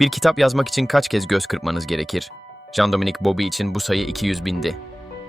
Bir kitap yazmak için kaç kez göz kırpmanız gerekir? Jean-Dominique Bobby için bu sayı 200 bindi.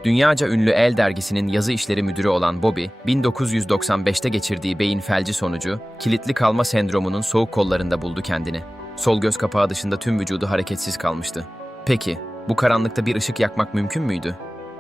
Dünyaca ünlü El dergisinin yazı işleri müdürü olan Bobby, 1995'te geçirdiği beyin felci sonucu, kilitli kalma sendromunun soğuk kollarında buldu kendini. Sol göz kapağı dışında tüm vücudu hareketsiz kalmıştı. Peki, bu karanlıkta bir ışık yakmak mümkün müydü?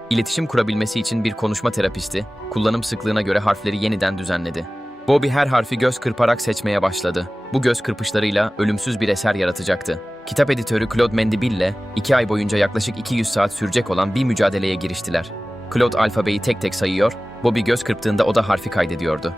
İletişim kurabilmesi için bir konuşma terapisti, kullanım sıklığına göre harfleri yeniden düzenledi. Bobby her harfi göz kırparak seçmeye başladı. Bu göz kırpışlarıyla ölümsüz bir eser yaratacaktı. Kitap editörü Claude Mendibille, iki ay boyunca yaklaşık 200 saat sürecek olan bir mücadeleye giriştiler. Claude alfabeyi tek tek sayıyor, Bobby göz kırptığında o da harfi kaydediyordu.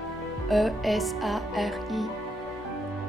E S A R I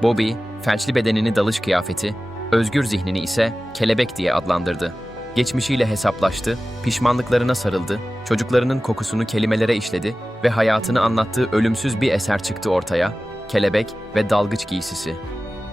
Bobby, felçli bedenini dalış kıyafeti, özgür zihnini ise kelebek diye adlandırdı. Geçmişiyle hesaplaştı, pişmanlıklarına sarıldı, çocuklarının kokusunu kelimelere işledi ve hayatını anlattığı ölümsüz bir eser çıktı ortaya, Kelebek ve Dalgıç Giysisi.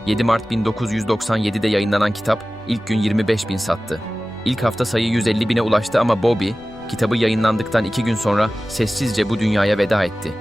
7 Mart 1997'de yayınlanan kitap ilk gün 25 bin sattı. İlk hafta sayı 150 bine ulaştı ama Bobby, kitabı yayınlandıktan iki gün sonra sessizce bu dünyaya veda etti.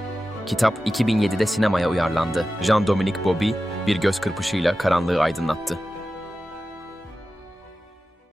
Kitap 2007'de sinemaya uyarlandı. Jean-Dominique Bobby bir göz kırpışıyla karanlığı aydınlattı.